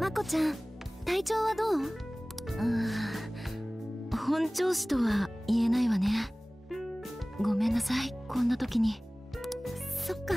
まこちゃん体調はどう？うん本調子とは言えないわね。ごめんなさいこんな時に。そっか。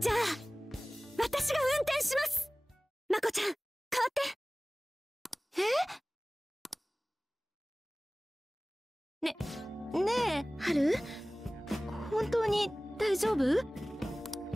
じゃあ私が運転します。まこちゃん代わって。ねねえ。春？本当に大丈夫？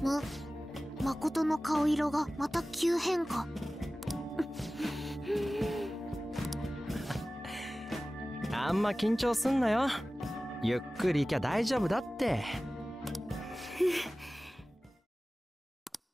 ま誠の顔色がまた急変化あんま緊張すんなよ。ゆっくり行きゃ大丈夫だって。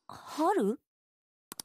春？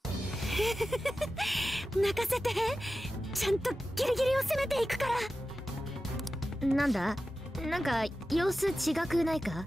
任せて。ちゃんとギリギリを攻めていくから。なんだ？なんか様子違くないか？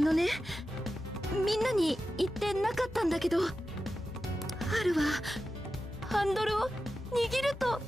あのねみんなに言ってなかったんだけど春はハンドルを握ると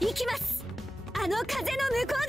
行きます。あの風の向こ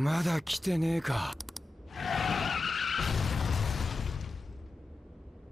まだ来てねえか。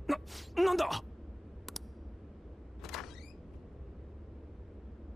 ななんだ？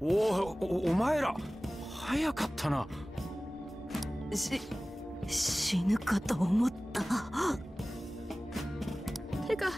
おおお前ら早かったな。し死ぬかと思った。てか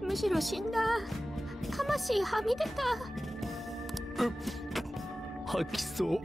むしろ死んだ。魂はみ出た。吐きそう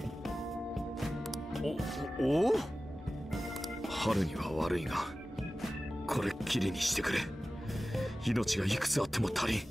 おお春には悪いがこれっきりにしてくれ。命がいくつあっても足りん。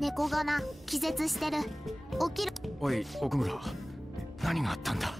猫がな気絶してる。起きる。おい奥村。何があったんだ？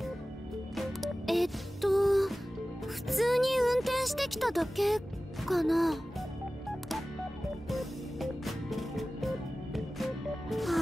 えっと普通に運転してきただけかな。はあ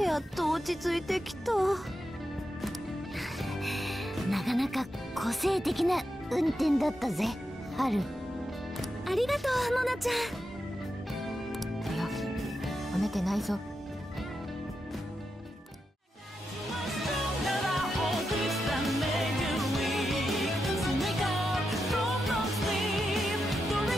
やっと落ち着いてきた。なかなか個性的な運転だったぜ春。ありがとうモナちゃん。いや褒めてないぞ